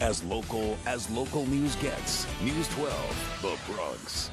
As local as local news gets. News 12, The Bronx.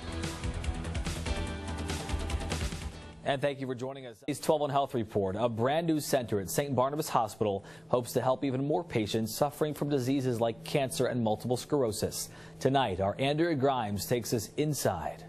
And thank you for joining us. News 12 on Health Report. A brand new center at St. Barnabas Hospital hopes to help even more patients suffering from diseases like cancer and multiple sclerosis. Tonight, our Andrea Grimes takes us inside.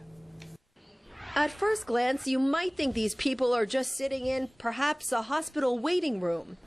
At first glance, you might think these people are just sitting in perhaps a hospital waiting room.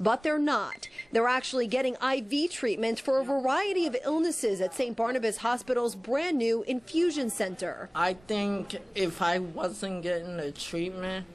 But they're not. They're actually getting IV treatment for a variety of illnesses at St. Barnabas Hospital's brand new infusion center. I think if I wasn't getting the treatment,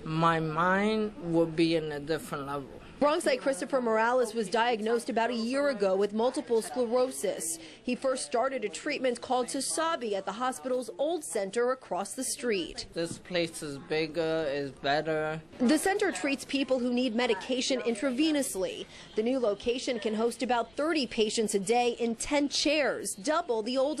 my mind would be in a different level. Bronxite Christopher Morales was diagnosed about a year ago with multiple sclerosis. He first started a treatment called Tysabri at the hospital's old center across the street. This place is bigger, is better. The center treats people who need medication intravenously. The new location can host about 30 patients a day in 10 chairs, double the old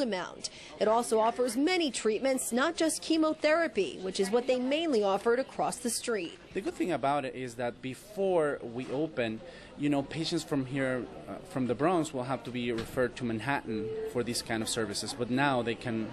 amount. It also offers many treatments, not just chemotherapy, which is what they mainly offered across the street. The good thing about it is that before we open, you know, patients from here, uh, from the Bronx, will have to be referred to Manhattan for these kind of services. But now they can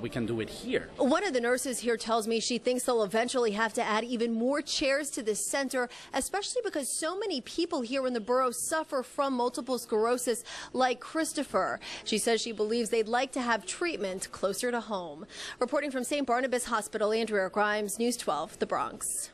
we can do it here. One of the nurses here tells me she thinks they'll eventually have to add even more chairs to this center, especially because so many people here in the borough suffer from multiple sclerosis, like Christopher. She says she believes they'd like to have treatment closer to home. Reporting from St. Barnabas Hospital, Andrea Grimes, News 12, The Bronx.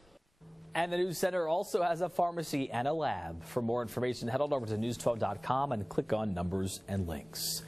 And the News Center also has a pharmacy and a lab. For more information, head on over to news12.com and click on numbers and links.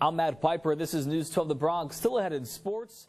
I'm Matt Piper. This is News 12 The Bronx. Still ahead in sports.